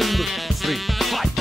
round three, fight!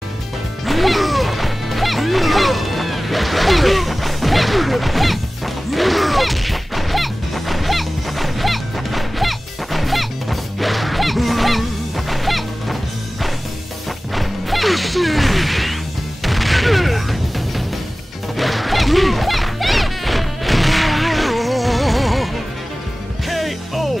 K.O.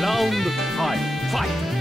Round five. Fight.